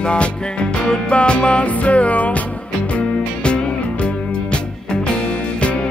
and I can't do it by myself.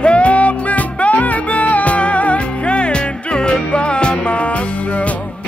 Help me, baby, I can't do it by myself.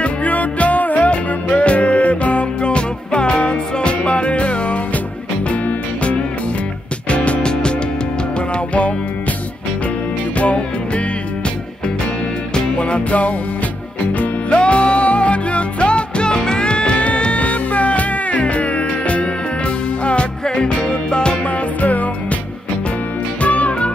If you don't help me, babe, I'm gonna find somebody else. When I want, you want me. When I don't,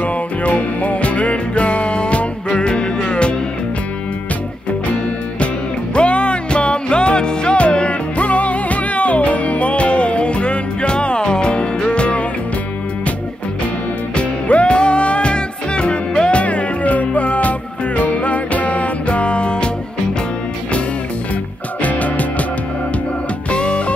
on your mind.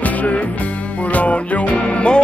Put on your mo.